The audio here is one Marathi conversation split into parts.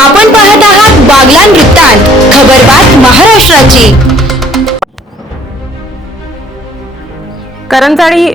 आपण पाहत आहात बागलान वृत्तांत खबरबात महाराष्ट्राची. करंजाळी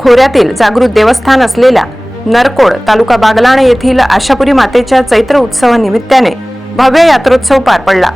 खोऱ्यातील जागृत देवस्थान असलेल्या नरकोड तालुका बागलाण येथील आशापुरी मातेच्या चैत्र उत्सवानिमित्ताने भव्य यात्रोत्सव पार पडला.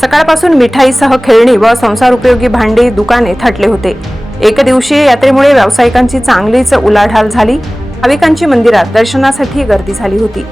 सकाळपासून मिठाईसह खेळणी व संसार उपयोगी भांडी दुकाने थटले होते. एक दिवसीय यात्रेमुळे व्यावसायिकांची चांगलीच उलाढाल झाली. भाविकांची मंदिरात दर्शनासाठी गर्दी झाली होती.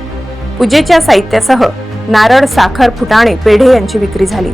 पूजेच्या साहित्यासह नारळ साखर फुटाणे पेढे यांची विक्री झाली.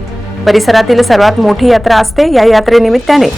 परिसरातील सर्वात मोठी यात्रा असते. या यात्रेनिमित्ताने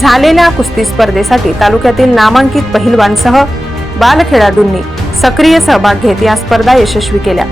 झालेल्या कुस्ती स्पर्धेसाठी तालुक्यातील नामांकित पहिलवानसह बाल खेळाडूंनी सक्रिय सहभाग घेत या स्पर्धा यशस्वी केल्या.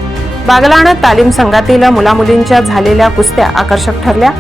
बागलाण तालीम संघातील मुलामुलींच्या झालेल्या कुस्त्या आकर्षक ठरल्या.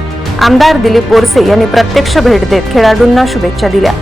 आमदार दिलीप बोरसे यांनी प्रत्यक्ष भेट देत खेळाडूंना शुभेच्छा दिल्या.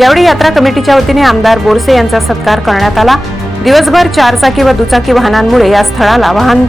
यावेळी यात्रा कमिटीच्या वतीने आमदार बोरसे यांचा सत्कार करण्यात आला. दिवसभर चारचाकी व दुचाकी वाहनांमुळे या स्थळाला वाहन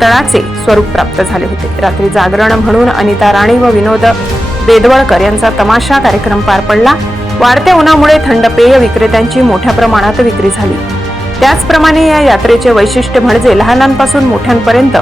तळाचे स्वरूप प्राप्त झाले होते. रात्री जागरण म्हणून अनिता राणे व विनोद बेदवळकर यांचा तमाशा कार्यक्रम पार पडला. वाढत्या उन्हामुळे थंड पेय विक्रेत्यांची मोठ्या प्रमाणात विक्री झाली. त्याचप्रमाणे या यात्रेचे वैशिष्ट्य म्हणजे लहानांपासून मोठ्यांपर्यंत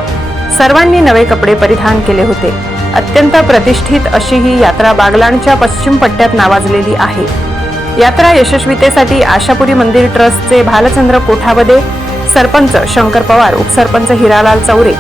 सर्वांनी नवे कपडे परिधान केले होते. अत्यंत प्रतिष्ठित अशी ही यात्रा बागलाणच्या पश्चिम पट्ट्यात नावाजलेली आहे. यात्रा यशस्वीतेसाठी आशापुरी मंदिर ट्रस्टचे भालचंद्र कोठावदे सरपंच शंकर पवार उपसरपंच हिरालाल चौरे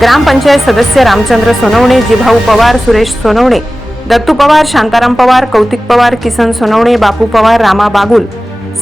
ग्रामपंचायत सदस्य रामचंद्र सोनवणे जिभाऊ पवार सुरेश सोनवणे दत्तू पवार शांताराम पवार कौतिक पवार किसन सोनवणे बापू पवार रामा बागुल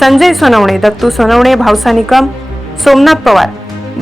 संजय सोनवणे दत्तू सोनवणे भावसा निकम सोमनाथ पवार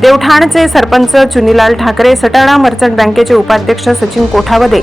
देवठाणचे सरपंच चुनीलाल ठाकरे सटाणा मर्चंट बँकेचे उपाध्यक्ष सचिन कोठावदे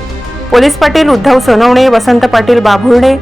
पोलीस पाटील उद्धव सोनवणे वसंत पाटील बाभुर्णे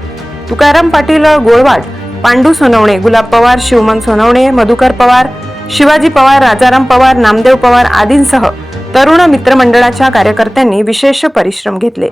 तुकाराम पाटील गोळवाड पांडू सोनवणे गुलाब पवार शिवमन सोनवणे मधुकर पवार शिवाजी पवार राजाराम पवार नामदेव पवार आदींसह तरुण मित्रमंडळाच्या कार्यकर्त्यांनी विशेष परिश्रम घेतले.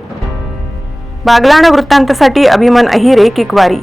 बागलाण वृत्तांतसाठी अभिमन अहिरे किकवारी.